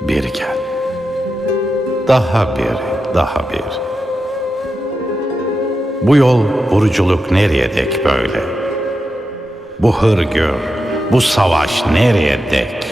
Bir gel. Daha bir, daha bir. Bu yol vuruculuk nereye dek böyle? Bu hırgür, bu savaş nereye dek?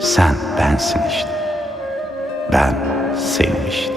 Sen bensin işte. Ben senim işte.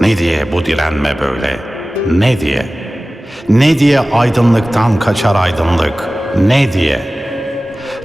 Ne diye bu direnme böyle? Ne diye? Ne diye aydınlıktan kaçar aydınlık? Ne diye?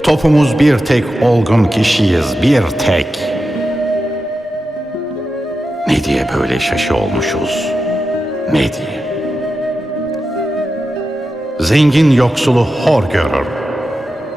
Topumuz bir tek olgun kişiyiz, bir tek. Ne diye böyle şaşı olmuşuz? Ne diye? Zengin yoksulu hor görür.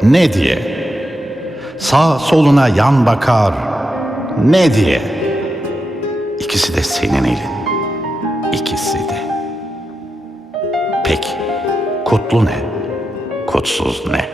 Ne diye? Sağ soluna yan bakar. Ne diye? İkisi de senin elin. İkisi de. Kutlu ne? Kutsuz ne?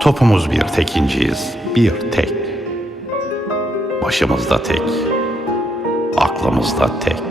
Topumuz bir tek inciyiz, bir tek. Başımızda tek, aklımızda tek.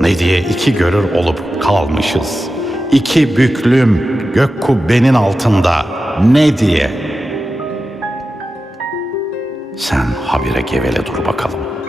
Ne diye iki görür olup kalmışız. İki büklüm gök kubbenin altında ne diye? Sen habire gevele dur bakalım.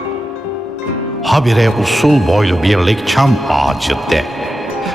Habire usul boylu birlik çam ağacı de.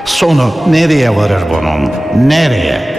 Sonu nereye varır bunun? Nereye?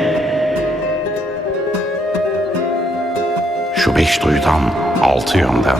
Şu beş duyudan altı yönden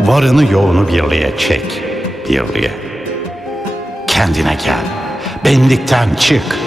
varını yoğunu birliğe çek, birliğe. Kendine gel, benlikten çık,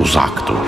uzak dur.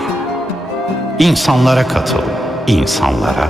İnsanlara katıl, insanlara,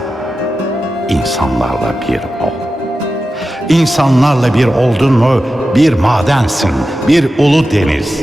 insanlarla bir ol. İnsanlarla bir oldun mu bir madensin, bir ulu deniz.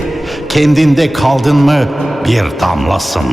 Kendinde kaldın mı bir damlasın,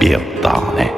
bir tane.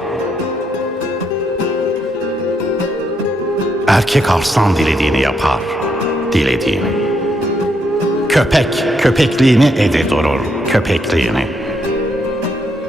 Erkek arslan dilediğini yapar, dilediğini. Köpek köpekliğini ede durur, köpekliğini.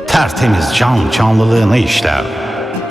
Tertemiz can canlılığını işler,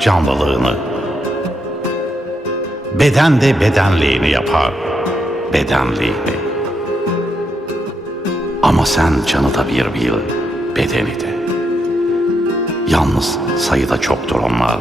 canlılığını. Beden de bedenliğini yapar, bedenliğini. Ama sen canı da bir bil, bedeni de. Yalnız sayıda çoktur onlar,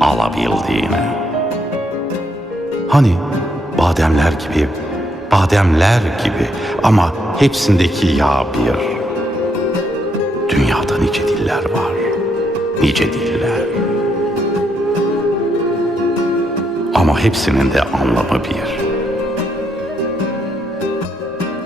alabildiğini. Hani bademler gibi, bademler gibi ama hepsindeki yağ bir. Dünyada nice diller var, nice diller. Ama hepsinin de anlamı bir.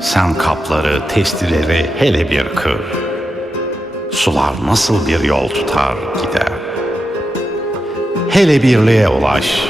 Sen kapları, testileri hele bir kır. Sular nasıl bir yol tutar gider. Hele birliğe ulaş.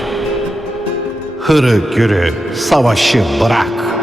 Hırı gürü, savaşı bırak.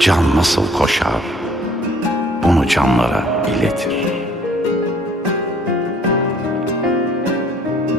Can nasıl koşar? Bunu canlara iletir.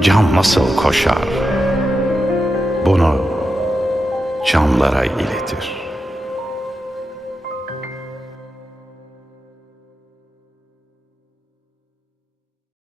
Can nasıl koşar? Bunu canlara iletir.